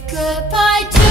goodbye to